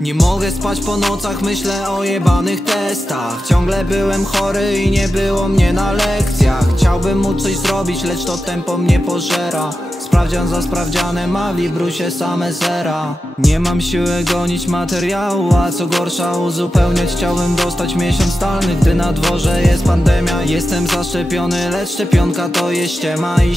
Nie mogę spać po nocach, myślę o jebanych testach. Ciągle byłem chory i nie było mnie na lekcjach. Chciałbym móc coś zrobić, lecz to tempo mnie pożera Sprawdzian za sprawdzianem, a w Librusie same zera. Nie mam siły gonić materiału, a co gorsza uzupełniać Chciałbym dostać miesiąc stalny, gdy na dworze jest pandemia Jestem zaszczepiony, lecz szczepionka to jest ściema I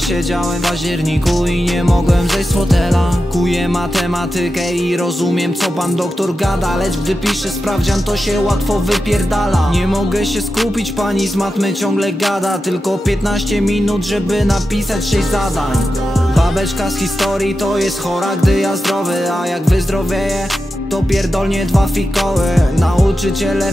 siedziałem w październiku i nie mogłem zejść z fotela. Kuję matematykę i rozumiem co pan doktor gada Lecz gdy piszę sprawdzian to się łatwo wypierdala. Nie mogę się skupić, pani z matmy ciągle gada Tylko 15 minut, żeby napisać 6 zadań Babeczka z historii to jest chora, gdy ja zdrowy A jak wyzdrowieję, to pierdolnie dwa fikoły. Nauczyciele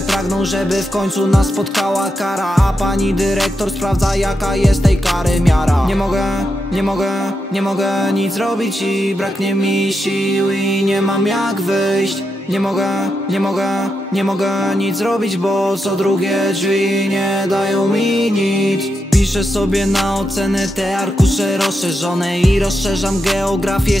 pragną, żeby w końcu nas spotkała kara A pani dyrektor sprawdza jaka jest tej kary miara. Nie mogę, nie mogę, nie mogę nic zrobić i braknie mi sił i nie mam jak wyjść. Nie mogę, nie mogę, nie mogę nic zrobić, bo co drugie drzwi nie dają mi nic Piszę sobie na oceny te arkusze rozszerzone I rozszerzam geografię,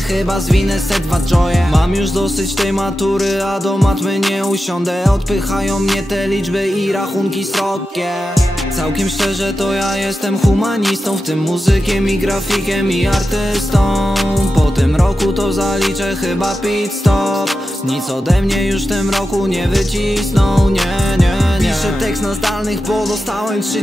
chyba zwinę se dwa joye. Mam już dosyć tej matury, a do matmy nie usiądę. Odpychają mnie te liczby i rachunki srogie Całkiem szczerze to ja jestem humanistą W tym muzykiem i grafikiem i artystą. Po tym roku to zaliczę chyba pit stop. Nic ode mnie już w tym roku nie wycisną, nie, nie Piszę tekst na zdalnych, bo dostałem trzy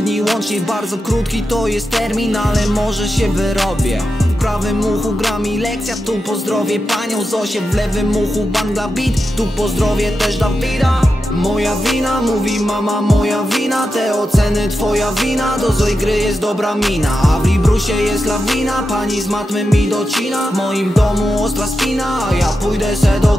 dni łącznie. Bardzo krótki to jest termin, ale może się wyrobię. W prawym uchu gra mi lekcja, tu pozdrowię panią Zosię. W lewym uchu bangla beat, tu pozdrowię też Dawida Moja wina, mówi mama, moja wina. Te oceny twoja wina, do złej gry jest dobra mina. A w Librusie jest lawina, pani z matmy mi docina. W moim domu ostra spina, a ja pójdę se do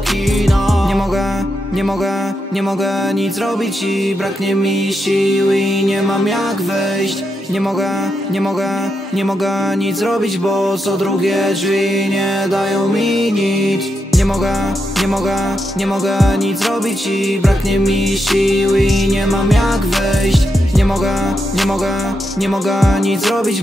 kina. Nie mogę, nie mogę, nie mogę nic zrobić i braknie mi sił i nie mam jak wyjść nie mogę, nie mogę, nie mogę nic zrobić, bo co drugie drzwi nie dają mi nic Nie mogę, nie mogę, nie mogę nic zrobić i braknie mi sił i nie mam jak wyjść Nie mogę, nie mogę, nie mogę nic zrobić,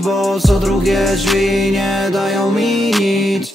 bo co drugie drzwi nie dają mi nic